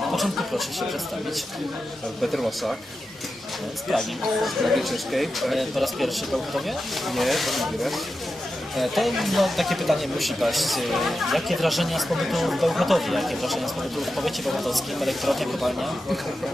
Na początku proszę się przedstawić. Petr Łasak, Z Pragi. z Pragi Czeskiej. Tak? E, Po raz pierwszy w Bełchatowie? Nie, to nie E, To no, takie pytanie musi paść. E, Jakie wrażenia z pobytu w Bełchatowie? Jakie wrażenia z pobytu w powiecie bełchatowskim? Elektrownia, kopalnia?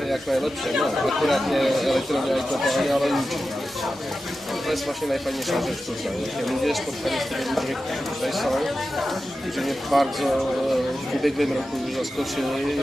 Jak najlepsze, no. Akurat nie elektrownia i kopalnia, ale. To jest właśnie najfajniejsza rzecz tutaj. Takie ludzie spotkali z tymi ludźmi, którzy tutaj są, którzy mnie bardzo e, w ubiegłym roku zaskoczyli.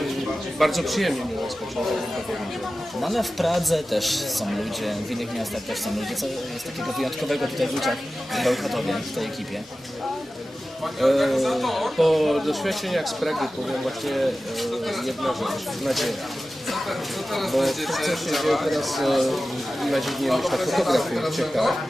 Bardzo przyjemnie mnie zaskoczyli. No ale w Pradze też są ludzie, w innych miastach też są ludzie. Co jest takiego wyjątkowego tutaj w ludziach w Bełchatowie, w tej ekipie? E, Po doświadczeniach z Pragi powiem właśnie e, jedna rzecz, nadzieja. Bo to, co się dzieje teraz e, na dziwnie myślę, fotografii w Czechach,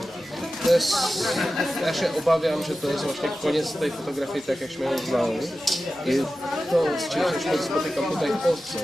to jest, ja się obawiam, że to jest właśnie koniec tej fotografii, tak jakśmy ją znali. I to, z się spotykam tutaj w Polsce,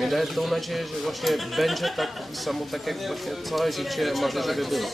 mi daje tą nadzieję, że właśnie będzie tak samo, tak jak właśnie całe życie marzę, żeby było.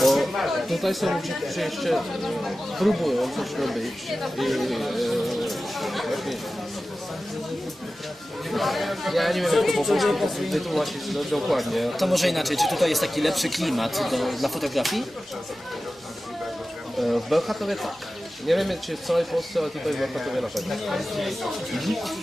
Bo tutaj są ludzie, którzy jeszcze próbują coś robić i e, właśnie ja nie wiem jak to po polsku wytłumaczyć dokładnie. To może inaczej, czy tutaj jest taki lepszy klimat do, dla fotografii? E, W Bełchatowie tak. Nie wiem czy w całej Polsce, ale tutaj w Bełchatowie na pewno.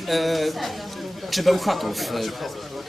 E, czy Bełchatów,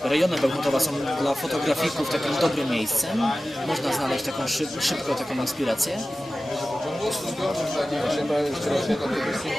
e, rejony Bełchatowa są dla fotografików takim dobrym miejscem? Można znaleźć taką szyb, szybko taką inspirację?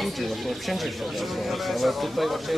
Ludzi, właśnie wszędzie się. Ale tutaj właśnie e,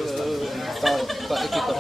ta, ta ekipa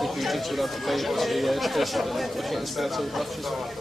która tutaj to jest e, właśnie inspiracją dla wszystkich.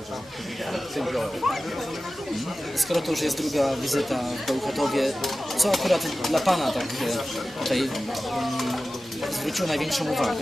Skoro to już jest druga wizyta w Bełchatowie, co akurat dla Pana tak e, tutaj mm, zwróciło największą uwagę?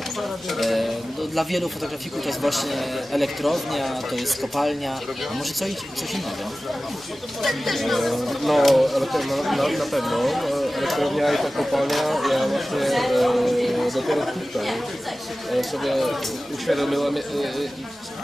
E, no, dla wielu fotografików to jest właśnie elektrownia, to jest kopalnia, a może coś, coś innego? No, na, na, na pewno. E, Elektrownia i ta kopalnia, ja właśnie e, dopiero tutaj e, sobie uświadomiłem, e, e,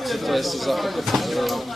co to jest za e,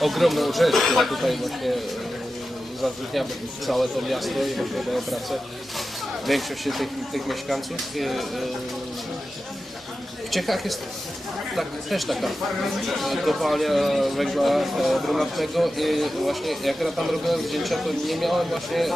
ogromną rzecz, która tutaj właśnie e, zatrudnia całe to miasto i właśnie daje pracę większości tych, tych mieszkańców. E, e, w Czechach jest tak, też taka e, kopalnia węgla e, brunatnego i właśnie jak ja tam robiłem zdjęcia, to nie miałem właśnie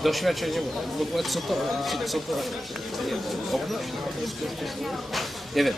e, doświadczenia w ogóle co to, co, co to, nie wiem?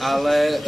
Nie ale e,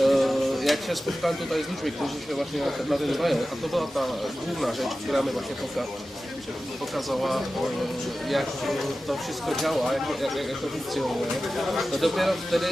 jak się spotkałem tutaj z ludźmi, którzy się właśnie nazywają, a to była ta główna rzecz, która mi właśnie poka pokazała, e, jak to wszystko działa, jak, jak, jak to funkcjonuje. No dopiero wtedy e,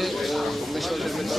myślę, że my to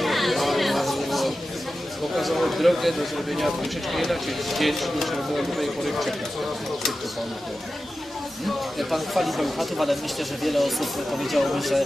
e, pokazało drogę do zrobienia troszeczkę inaczej zdjęć niż robiłem do tej pory w. kopalniach. Pan chwali Bełchatów, ale myślę, że wiele osób powiedziałoby, że e,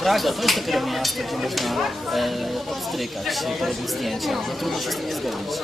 Praga to jest dopiero miasto, gdzie można e, odstrykać, porobić zdjęcia. No, trudno się z tym nie zgodzić.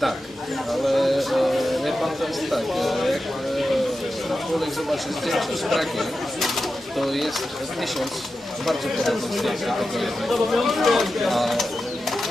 Tak, ale e, wie pan, to jest tak, e, jak e, człowiek zobaczy zdjęcie z Pragi, to jest tysiąc bardzo podobnych zdjęć do tego jednego. A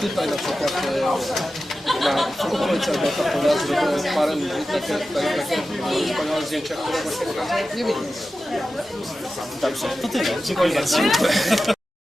tutaj na przykład e, na, w okolicach Bełchatowa zrobiłem parę ludzi, takie, takie, takie wspaniałe zdjęcia, które właśnie nie widzę. Dobrze, to tyle. Dziękuję bardzo.